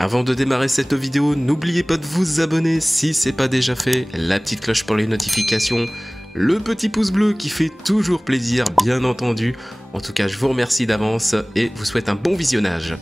Avant de démarrer cette vidéo, n'oubliez pas de vous abonner si c'est pas déjà fait, la petite cloche pour les notifications, le petit pouce bleu qui fait toujours plaisir bien entendu. En tout cas, je vous remercie d'avance et vous souhaite un bon visionnage.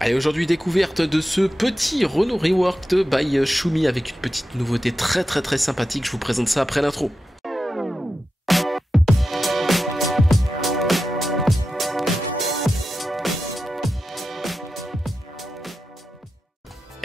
Allez, aujourd'hui découverte de ce petit Renault Reworked by Shumi avec une petite nouveauté très très très sympathique, je vous présente ça après l'intro.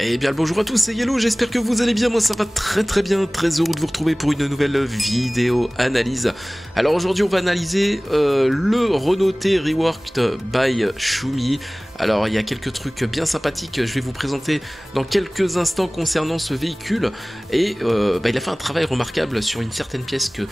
Eh bien bonjour à tous, c'est Yellow, j'espère que vous allez bien, moi ça va très très bien, très heureux de vous retrouver pour une nouvelle vidéo analyse. Alors aujourd'hui on va analyser euh, le Renault T Reworked by Shumi. Alors il y a quelques trucs bien sympathiques, je vais vous présenter dans quelques instants concernant ce véhicule. Et euh, bah, il a fait un travail remarquable sur une certaine pièce que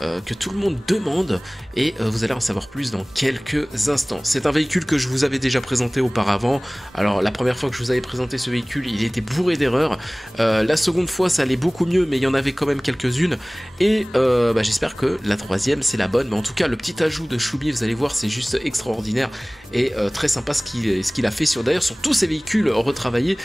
euh, que tout le monde demande et euh, vous allez en savoir plus dans quelques instants. C'est un véhicule que je vous avais déjà présenté auparavant. Alors la première fois que je vous avais présenté ce véhicule, il était bourré d'erreurs. Euh, la seconde fois, ça allait beaucoup mieux, mais il y en avait quand même quelques-unes. Et bah, j'espère que la troisième, c'est la bonne. Mais en tout cas, le petit ajout de Choubi, vous allez voir, c'est juste extraordinaire et très sympa ce qu'il a fait sur d'ailleurs sur tous ces véhicules retravaillés.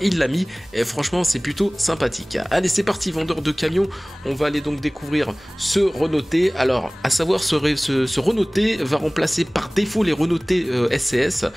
il l'a mis et franchement, c'est plutôt sympathique. Allez, c'est parti, vendeur de camions. On va aller donc découvrir ce Renault Alors, à savoir, ce, Renault va remplacer par défaut les T SCS euh,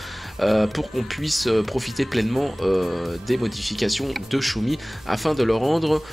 pour qu'on puisse euh, profiter pleinement euh, des modifications de Shumi afin de le rendre,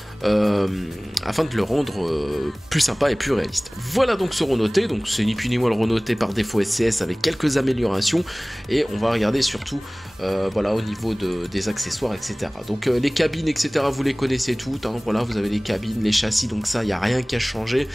afin de le rendre plus sympa et plus réaliste. Voilà donc ce Renault donc c'est ni plus ni moins le Renault par défaut SCS avec quelques améliorations et on va regarder surtout voilà, au niveau de, des accessoires, etc. Donc les cabines, etc., vous les connaissez toutes. Hein, voilà, vous avez les cabines, les châssis, donc ça, il n'y a rien qu'à changer.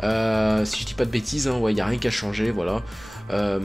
si je dis pas de bêtises, hein, il n'y a rien qu'à changer, voilà. Euh,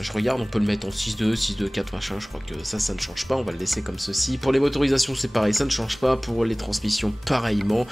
je regarde, on peut le mettre en 6-2, 6-2, 4 machin, je crois que ça, ça ne change pas, on va le laisser comme ceci. Pour les motorisations, c'est pareil, ça ne change pas. Pour les transmissions, pareillement.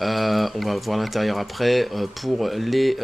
Euh, on va voir l'intérieur après. Euh, pour les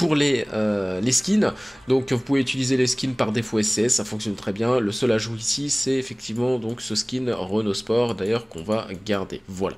pour les, euh, les skins. Donc vous pouvez utiliser les skins par défaut SCS, ça fonctionne très bien. Le seul ajout ici, c'est effectivement donc ce skin Renault Sport, d'ailleurs qu'on va garder. Voilà.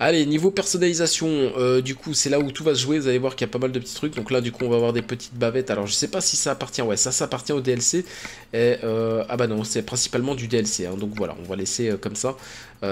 Allez, niveau personnalisation, euh, du coup c'est là où tout va se jouer, vous allez voir qu'il y a pas mal de petits trucs. Donc là du coup on va avoir des petites bavettes. Alors je sais pas si ça appartient, ouais ça ça appartient au DLC. Et, euh, ah bah non, c'est principalement du DLC, hein. donc voilà, on va laisser comme ça.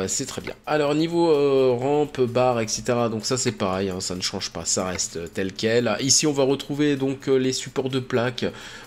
C'est très bien. Alors niveau rampe, barre, etc. Donc ça c'est pareil, hein, ça ne change pas, ça reste tel quel. Ici on va retrouver donc euh, les supports de plaques,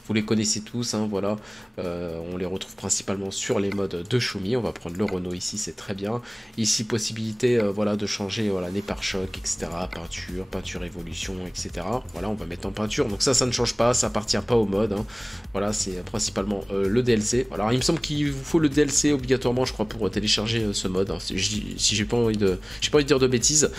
vous les connaissez tous, hein, voilà, euh, on les retrouve principalement sur les modes de Shumi, on va prendre le Renault ici, c'est très bien, ici possibilité euh, voilà, de changer voilà, les pare-chocs, etc., peinture, peinture évolution, etc., voilà, on va mettre en peinture, donc ça, ça ne change pas, ça appartient pas au mode, hein. voilà, c'est principalement le DLC, alors il me semble qu'il vous faut le DLC obligatoirement, je crois, pour télécharger ce mode, hein. si j'ai pas envie de, j'ai pas envie de dire de bêtises,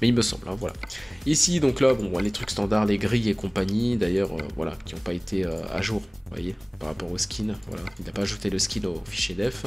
mais il me semble, voilà. Ici, donc là, bon, les trucs standards, les grilles et compagnie, d'ailleurs, euh, voilà, qui n'ont pas été euh, à jour, vous voyez, par rapport au skin, voilà, il n'a pas ajouté le skin au fichier def.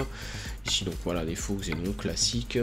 Ici, donc voilà, les faux non classiques.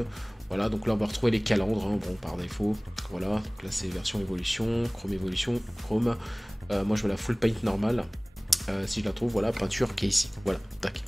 Voilà, donc là, on va retrouver les calendres, hein, bon, par défaut. Voilà, donc là, c'est version évolution, Chrome évolution, Chrome. Euh, moi, je veux la full paint normale. si je la trouve, voilà, peinture qui est ici. Voilà, tac.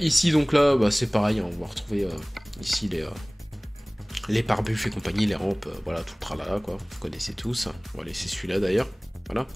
Ici, donc là, bah, c'est pareil, hein, on va retrouver ici les les pare-buffs et compagnie, les rampes, euh, voilà, tout le tralala, quoi. Vous connaissez tous. On va laisser celui-là d'ailleurs. Voilà.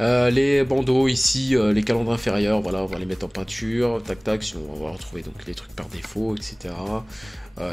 Euh, les bandeaux ici, euh, les calendres inférieurs, voilà, on va les mettre en peinture, tac tac, sinon on va retrouver donc les trucs par défaut, etc.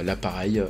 L'appareil,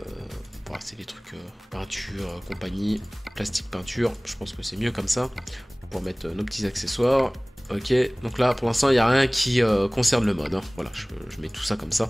c'est les trucs peinture, compagnie, plastique peinture, je pense que c'est mieux comme ça, pour mettre nos petits accessoires. Ok, donc là pour l'instant il n'y a rien qui concerne le mode, hein. voilà, je mets tout ça comme ça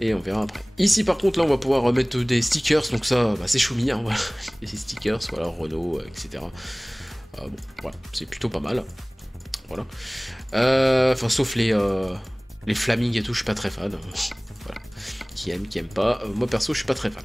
et on verra après. Ici par contre là on va pouvoir remettre des stickers, donc ça bah, c'est choumi, hein, voilà, des stickers, voilà, Renault, euh, etc. Euh, bon, voilà, c'est plutôt pas mal. Voilà. Euh, enfin sauf les, les et tout, je suis pas très fan. Qui aime, qui aime pas. moi perso je suis pas très fan.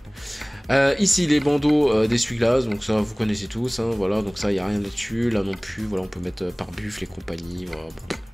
ici les bandeaux d'essuie-glace, donc ça vous connaissez tous, hein, voilà, donc ça il n'y a rien là-dessus, là non plus, voilà, on peut mettre par buff les compagnies, voilà,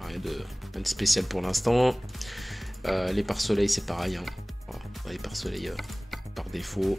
rien, de, rien de spécial pour l'instant. Euh, les pare-soleil, c'est pareil. Hein. les pare-soleil euh, par défaut.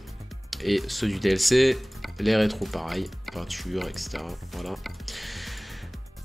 Et ceux du DLC, les rétro, pareil. Peinture, etc. Voilà.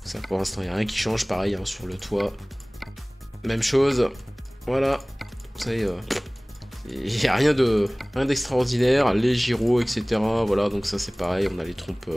Ça, pour l'instant, il n'y a rien qui change. Pareil, hein, sur le toit. Même chose. Voilà. Vous savez, euh, il n'y a rien de rien d'extraordinaire. Les gyros, etc. Voilà, donc ça, c'est pareil. On a les trompes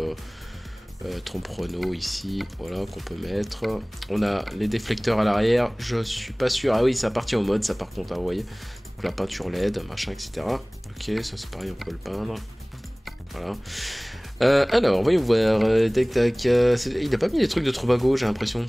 trompe Renault ici, voilà, qu'on peut mettre. On a les déflecteurs à l'arrière, je suis pas sûr. Ah oui, ça appartient au mode, ça par contre, hein, vous voyez. Donc la peinture LED, machin, etc. Ok, ça c'est pareil, on peut le peindre. Voilà. alors, voyons voir. tac, tac. il a pas mis les trucs de Trobago, j'ai l'impression.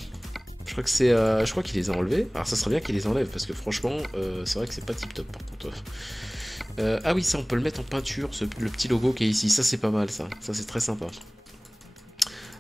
Je crois que c'est, je crois qu'il les a enlevés. Alors ça serait bien qu'il les enlève parce que franchement, c'est vrai que c'est pas tip top par contre. Euh, ah oui, ça on peut le mettre en peinture, le petit logo qui est ici. Ça c'est pas mal ça. Ça c'est très sympa.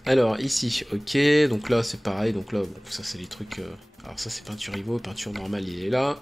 Alors ici, ok. Donc là c'est pareil. Donc là, bon, ça c'est les trucs... Euh, alors ça c'est peinture Evo, peinture normale il est là.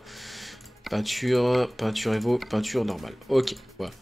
Peinture, peinture Evo, peinture normale. Ok, voilà.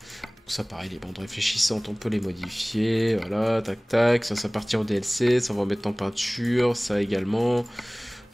Ça pareil, les bandes réfléchissantes, on peut les modifier. Voilà, tac tac. Ça, ça appartient au DLC. Ça on va mettre en peinture. Ça également.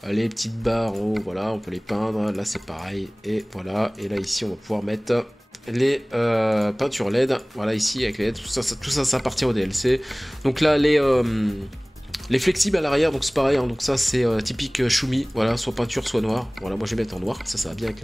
Les petites barres en voilà, on peut les peindre. Là c'est pareil. Et voilà. Et là ici on va pouvoir mettre les euh, peintures LED. Voilà, ici, avec les LED, tout ça, tout ça, ça appartient au DLC. Donc là, les, euh, les flexibles à l'arrière, donc c'est pareil. Hein. donc ça, c'est euh, typique Shumi. Voilà, soit peinture, soit noir. Voilà, moi je vais mettre en noir. Ça, ça va bien avec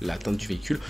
la, teinte du véhicule.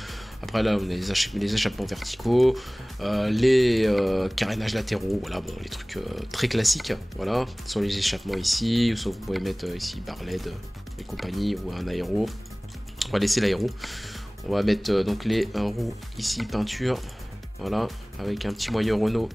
Après là, on a les, échappements verticaux, les carénages latéraux, voilà, bon, les trucs très classiques, voilà, sont les échappements ici, soit vous pouvez mettre ici barre LED et compagnie, ou un aéro, on va laisser l'aéro, on va mettre euh, donc les euh, roues ici, peinture. Voilà, avec un petit moyen Renault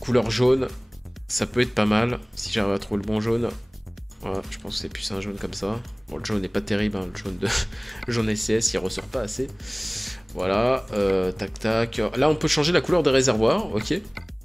couleur jaune. Ça peut être pas mal, si j'arrive à trouver le bon jaune. Voilà, je pense que c'est plus un jaune comme ça. Bon, le jaune n'est pas terrible, hein, le jaune de le jaune SCS, il ressort pas assez. Voilà, euh, tac tac. Là, on peut changer la couleur des réservoirs, ok.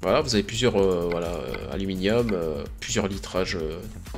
Voilà, vous avez plusieurs voilà, aluminium, plusieurs litrages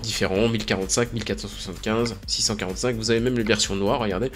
différents, 1045, 1475, 645. Vous avez même les versions noires, regardez.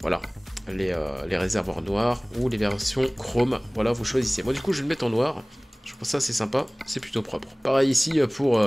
Voilà, euh, les, réservoirs noirs ou les versions chrome. Voilà, vous choisissez. Moi, du coup, je vais le mettre en noir. Je pense ça, c'est sympa. C'est plutôt propre. Pareil ici euh, pour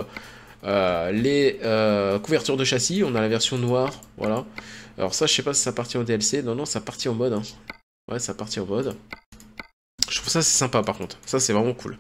euh, les couvertures de châssis. On a la version noire. Voilà. Alors ça, je sais pas si ça appartient au DLC. Non, non, ça appartient au mode. Hein. Ouais, ça appartient au mode. Je trouve ça, c'est sympa, par contre. Ça, c'est vraiment cool.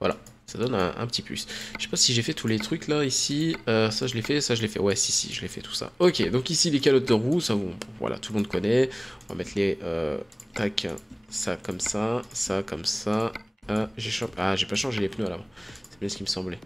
Voilà. Ça donne un, petit plus. Je sais pas si j'ai fait tous les trucs là, ici. Euh, ça, je l'ai fait, ça, je l'ai fait. Ouais, si, si, je l'ai fait tout ça. Ok, donc ici, les calottes de roue, ça, voilà, tout le monde connaît. On va mettre les... Euh, tac, ça comme ça, ça comme ça. Ah, j'ai ah, pas changé les pneus à l'avant. C'est bien ce qui me semblait.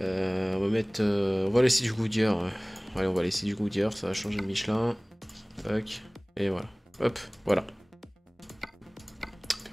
Euh, on va mettre... on va laisser du Goodyear. Allez, on va laisser du Goodyear, ça va changer de Michelin. Tac, et voilà. Hop, voilà.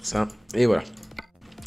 Ça, et voilà.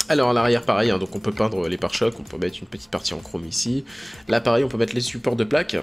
Alors à l'arrière pareil, hein, donc on peut peindre les pare-chocs, on peut mettre une petite partie en chrome ici. Là pareil, on peut mettre les supports de plaques.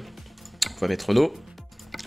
On va mettre Renault.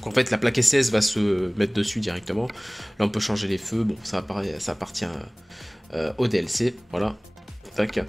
en fait la plaque SS va se mettre dessus directement. Là on peut changer les feux, bon ça, ça appartient euh, au DLC, voilà. Tac.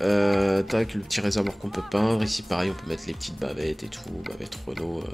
Euh, tac, le petit réservoir qu'on peut peindre. Ici pareil on peut mettre les petites bavettes et tout, bavettes Renault. Euh,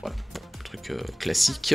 voilà, truc classique.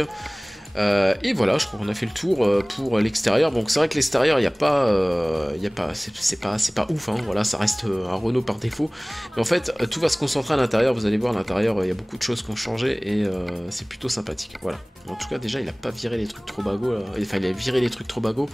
Euh, et voilà, je crois qu'on a fait le tour euh, pour l'extérieur. Donc c'est vrai que l'extérieur, il n'y a pas, euh, il a pas, c'est pas, c'est pas ouf. Hein, voilà, ça reste un Renault par défaut. Mais en fait, tout va se concentrer à l'intérieur. Vous allez voir, à l'intérieur, il y a beaucoup de choses qui ont changé et c'est plutôt sympathique. Voilà. En tout cas, déjà, il a pas viré les trucs trop. Enfin, il a viré les trucs trop bagos.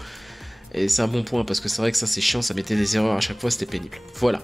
Et c'est un bon point parce que c'est vrai que ça c'est chiant, ça mettait des erreurs à chaque fois, c'était pénible. Voilà.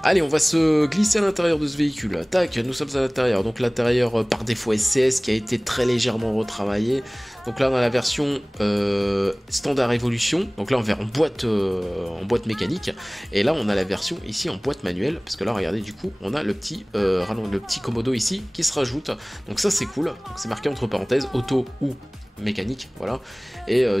Allez, on va se glisser à l'intérieur de ce véhicule. Tac, nous sommes à l'intérieur. Donc l'intérieur euh, par défaut SCS qui a été très légèrement retravaillé. Donc là on a la version euh, standard évolution. Donc là on va en boîte, euh, en boîte mécanique. Et là on a la version ici en boîte manuelle. Parce que là regardez du coup on a le petit, le petit Komodo ici qui se rajoute. Donc ça c'est cool. C'est marqué entre parenthèses auto ou mécanique, voilà. Et euh,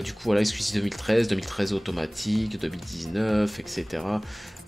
du coup, voilà, exclusif 2013, 2013 automatique, 2019, etc.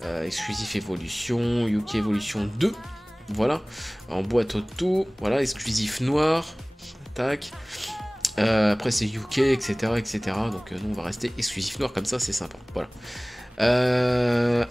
Euh, exclusif évolution, UK évolution 2, voilà. En boîte auto, voilà, exclusif noir, tac. Euh, après c'est UK, etc., etc. Donc nous on va rester exclusif noir comme ça, c'est sympa, voilà.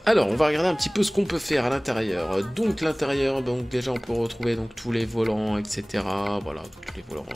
alors, on va regarder un petit peu ce qu'on peut faire à l'intérieur. Donc l'intérieur, donc déjà on peut retrouver donc tous les volants, etc. Voilà, tous les volants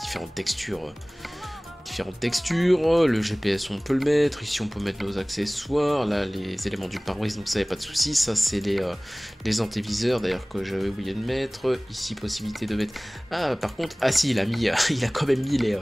différentes textures. Euh, différentes textures, le GPS on peut le mettre, ici on peut mettre nos accessoires, là les éléments du pare-brise donc ça y a pas de souci, ça c'est les, euh, les antéviseurs d'ailleurs que j'avais oublié de mettre, ici possibilité de mettre, ah par contre, ah si il a mis, il a quand même mis les,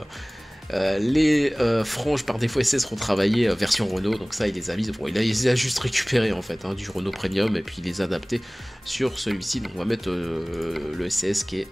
euh, les franges par défaut SS seront travaillées version Renault, donc ça il les a mis, bon, il, a, les a juste récupéré en fait, hein, du Renault Premium, et puis il les a adaptés sur celui-ci, donc on va mettre le SS qui est,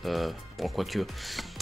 bon quoique,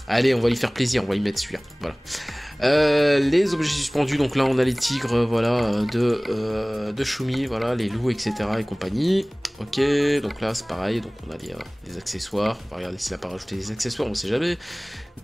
Allez, on va lui faire plaisir, on va y mettre celui-là. Voilà. les objets suspendus, donc là on a les tigres, voilà, de, de Shumi, voilà, les loups, etc. et compagnie. Ok, donc là c'est pareil, donc on a des, accessoires. On va regarder s'il n'a pas rajouté des accessoires, on sait jamais.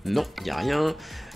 Non, il n'y a rien.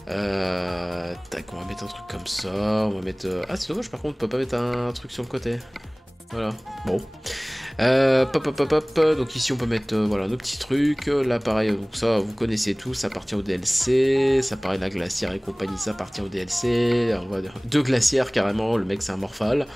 Euh, tac, on va mettre un truc comme ça. On va mettre. Euh, ah, c'est dommage, par contre, on peut pas mettre un truc sur le côté. Voilà. Bon. Euh, pop, pop, pop. Donc ici, on peut mettre euh, voilà nos petits trucs. Là, pareil, donc ça, vous connaissez tout. Ça appartient au DLC. Ça paraît la glacière et compagnie. Ça appartient au DLC. On va dire deux glacières carrément. Le mec, c'est un morphal.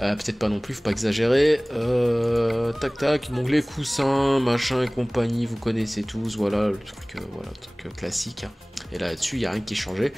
Euh, peut-être pas non plus, faut pas exagérer. Euh, tac tac, l'onglet coussin, machin et compagnie, vous connaissez tous, voilà, le truc, voilà, truc classique. Et là-dessus, il n'y a rien qui est changé.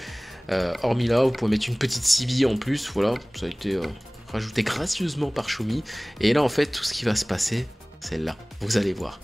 Euh, hormis là, vous pouvez mettre une petite CB en plus, voilà, ça a été euh, rajouté gracieusement par Xiaomi. Et là, en fait, tout ce qui va se passer, c'est là, vous allez voir.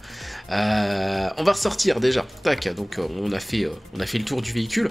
Euh, on va ressortir déjà, tac, donc on, a fait, on a fait le tour du véhicule.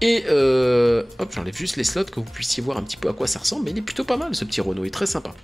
Et hop, j'enlève juste les slots que vous puissiez voir un petit peu à quoi ça ressemble, mais il est plutôt pas mal ce petit Renault, il est très sympa.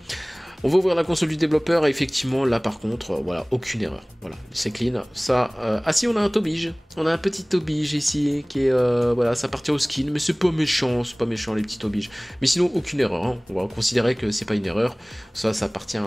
On va ouvrir la console du développeur et effectivement là par contre, euh, voilà, aucune erreur. Voilà, c'est clean. Ça, euh, ah si on a un tobige, on a un petit tobige ici qui euh, voilà, ça appartient au skin, mais c'est pas méchant, c'est pas méchant les petits tobiges. Mais sinon aucune erreur. Hein. On va considérer que c'est pas une erreur. Ça, ça appartient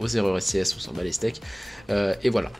aux erreurs SCS, on s'en bat les steaks. et voilà,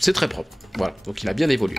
c'est très propre. Voilà, donc il a bien évolué.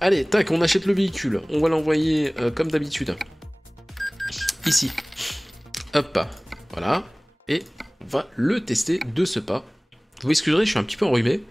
Allez, tac, on achète le véhicule. On va l'envoyer comme d'habitude. Ici. Hop, voilà. Et va le tester de ce pas. Vous m'excuserez, je suis un petit peu enrhumé.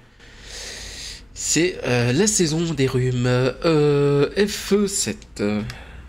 C'est euh, la saison des rhumes. Euh, F7.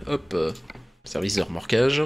hop. Service de remorquage.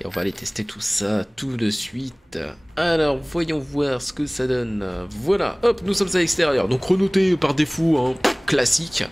Et on va aller tester tout ça tout de suite. Alors, voyons voir ce que ça donne. Voilà, hop, nous sommes à l'extérieur. Donc, renoté par défaut, hein, classique.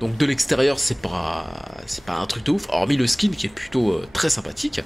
Donc, de l'extérieur, c'est pas, c'est pas un truc de ouf. Hormis le skin qui est plutôt euh, très sympathique.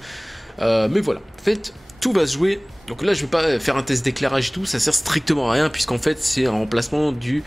mais voilà, faites tout va se jouer. Donc là, je vais pas faire un test d'éclairage et tout, ça sert strictement à rien, puisqu'en fait, c'est un remplacement du...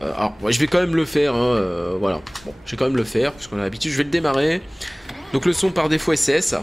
Euh, alors, je vais quand même le faire, hein, euh, voilà. Bon, je vais quand même le faire, puisqu'on a l'habitude. Je vais le démarrer. Donc le son par défaut SS.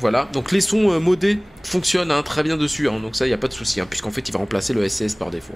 Voilà, donc les sons euh, modés fonctionnent hein, très bien dessus, hein. donc ça, il n'y a pas de souci, puisqu'en fait, il va remplacer le SS par défaut.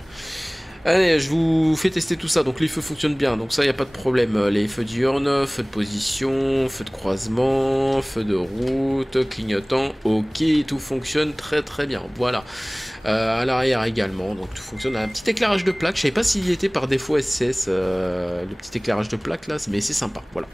Allez, je vous fais tester tout ça. Donc les feux fonctionnent bien, donc ça, il n'y a pas de problème. Les feux diurnes, feux de position, feux de croisement, feux de route, clignotant, ok, tout fonctionne très très bien. Voilà. Euh, à l'arrière également, donc tout fonctionne. Un petit éclairage de plaque, je savais pas s'il était par défaut SCS, euh, le petit éclairage de plaque là, mais c'est sympa, voilà.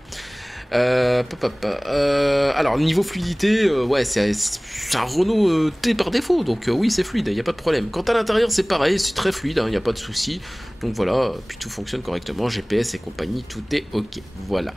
Euh, euh, alors, niveau fluidité, euh, ouais, c'est un Renault T par défaut, donc oui, c'est fluide, il n'y a pas de problème. Quant à l'intérieur, c'est pareil, c'est très fluide, il hein, n'y a pas de souci. Donc voilà, puis tout fonctionne correctement, GPS et compagnie, tout est ok. Voilà.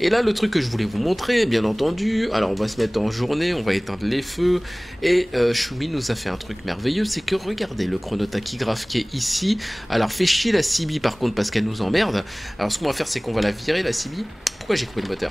Et là, le truc que je voulais vous montrer, bien entendu, alors on va se mettre en journée, on va éteindre les feux, et Shumi nous a fait un truc merveilleux, c'est que regardez le chronotachygraphe qui est ici. Alors fait chier la CB par contre parce qu'elle nous emmerde. Alors ce qu'on va faire, c'est qu'on va la virer la CB. Pourquoi j'ai coupé le moteur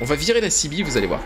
On va virer la CB, vous allez voir.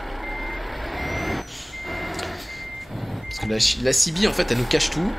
Parce que la, la CB, en fait, elle nous cache tout.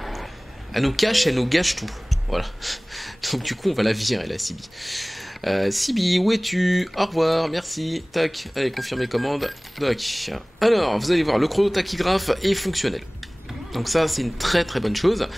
Elle nous cache, elle nous gâche tout. Voilà. Donc du coup, on va la virer, la Sibi. Euh, Sibi, où es-tu? Au revoir, merci. Tac, allez, confirmer commande. Tac. Alors, vous allez voir, le chronotachygraphe est fonctionnel. Donc ça, c'est une très très bonne chose.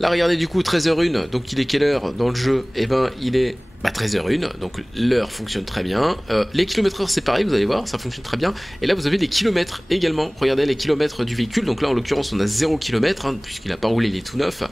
Là, regardez du coup, 13h01, donc il est quelle heure dans le jeu? Eh ben, il est bah, 13h01, donc l'heure fonctionne très bien. Euh, les kilomètres heure, c'est pareil, vous allez voir, ça fonctionne très bien. Et là, vous avez des kilomètres également. Regardez les kilomètres du véhicule. Donc là, en l'occurrence, on a 0 km, hein, puisqu'il n'a pas roulé, il est tout neuf.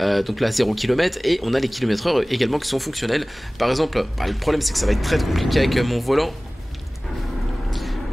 Euh, donc là 0 km et on a les kilomètres heure également qui sont fonctionnels. Par exemple, bah, le problème c'est que ça va être très compliqué avec mon volant.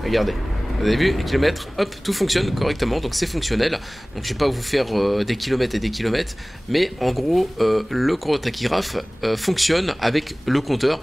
Regardez, vous avez vu, les kilomètres, hop, tout fonctionne correctement, donc c'est fonctionnel. Donc je vais pas vous faire euh, des kilomètres et des kilomètres, mais en gros, euh, le chronotachygraphe fonctionne avec le compteur.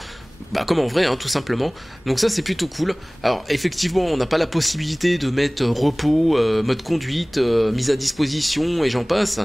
Bah, comme en vrai, hein, tout simplement. Donc ça, c'est plutôt cool. Alors, effectivement, on n'a pas la possibilité de mettre repos, mode conduite, mise à disposition et j'en passe.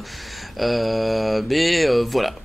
Euh, mais euh, voilà.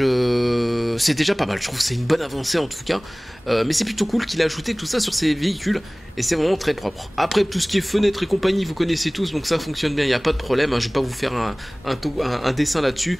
Euh. C'est déjà pas mal, je trouve c'est une bonne avancée en tout cas. mais c'est plutôt cool qu'il a ajouté tout ça sur ses véhicules. Et c'est vraiment très propre. Après, tout ce qui est fenêtre et compagnie, vous connaissez tous, donc ça fonctionne bien, il n'y a pas de problème. Hein, je vais pas vous faire un, dessin là-dessus,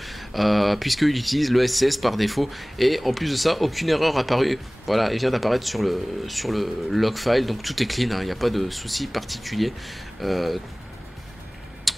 puisqu'il utilise le SCS par défaut. Et en plus de ça, aucune erreur apparue. Voilà, il vient d'apparaître sur le, log file, donc tout est clean, hein, il n'y a pas de souci particulier.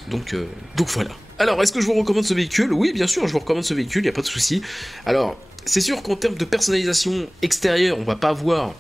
donc, donc voilà. Alors, est-ce que je vous recommande ce véhicule? Oui, bien sûr, je vous recommande ce véhicule, il n'y a pas de souci. Alors, C'est sûr qu'en termes de personnalisation extérieure, on va pas avoir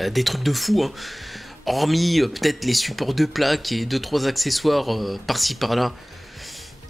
euh, des trucs de fou, hein. hormis euh, peut-être les supports de plaques et 2-3 accessoires euh, par-ci par-là.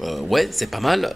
ouais, c'est pas mal.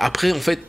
après, en fait,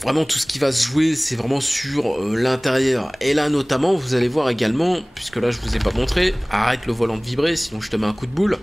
vraiment tout ce qui va se jouer, c'est vraiment sur l'intérieur. Et là, notamment, vous allez voir également, puisque là, je vous ai pas montré, arrête le volant de vibrer, sinon je te mets un coup de boule.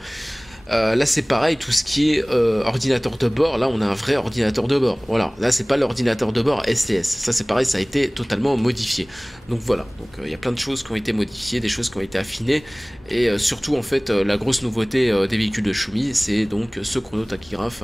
Euh, là c'est pareil, tout ce qui est euh, ordinateur de bord, là on a un vrai ordinateur de bord. Voilà, là c'est pas l'ordinateur de bord STS. Ça c'est pareil, ça a été totalement modifié. Donc voilà, donc euh, il y a plein de choses qui ont été modifiées, des choses qui ont été affinées. Et surtout en fait la grosse nouveauté des véhicules de Shumi, c'est donc ce chronotachygraphe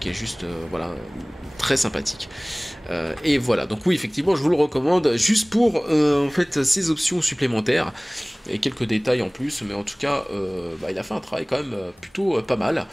qui est juste voilà très sympathique. Et voilà, donc oui effectivement je vous le recommande juste pour en fait ces options supplémentaires et quelques détails en plus, mais en tout cas, euh, bah, il a fait un travail quand même euh, plutôt euh, pas mal.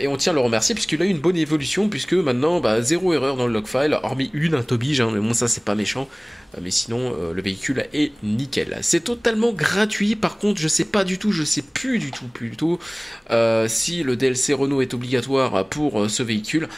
et on tient à le remercier puisqu'il a eu une bonne évolution, puisque maintenant, bah, zéro erreur dans le log file, hormis une, un tobige, hein, mais bon, ça c'est pas méchant. mais sinon, le véhicule est nickel. C'est totalement gratuit, par contre, je sais pas du tout, je sais plus du tout, plutôt, si le DLC Renault est obligatoire pour ce véhicule.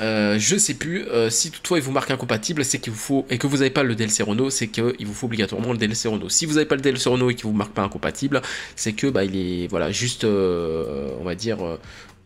Euh, je sais plus. Euh, si toutefois il vous marque incompatible, c'est qu'il vous faut et que vous n'avez pas le DLC Renault, c'est qu'il vous faut obligatoirement le DLC Renault. Si vous n'avez pas le DLC Renault et qu'il vous marque pas incompatible, c'est que bah il est voilà juste euh, on va dire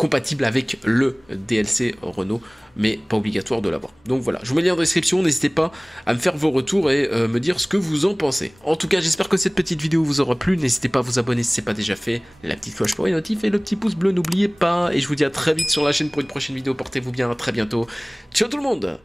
compatible avec le DLC Renault, mais pas obligatoire de l'avoir. Donc voilà, je vous mets le lien en description, n'hésitez pas à me faire vos retours et euh, me dire ce que vous en pensez. En tout cas, j'espère que cette petite vidéo vous aura plu, n'hésitez pas à vous abonner si ce n'est pas déjà fait, la petite cloche pour les notifs et le petit pouce bleu, n'oubliez pas, et je vous dis à très vite sur la chaîne pour une prochaine vidéo, portez-vous bien, à très bientôt, ciao tout le monde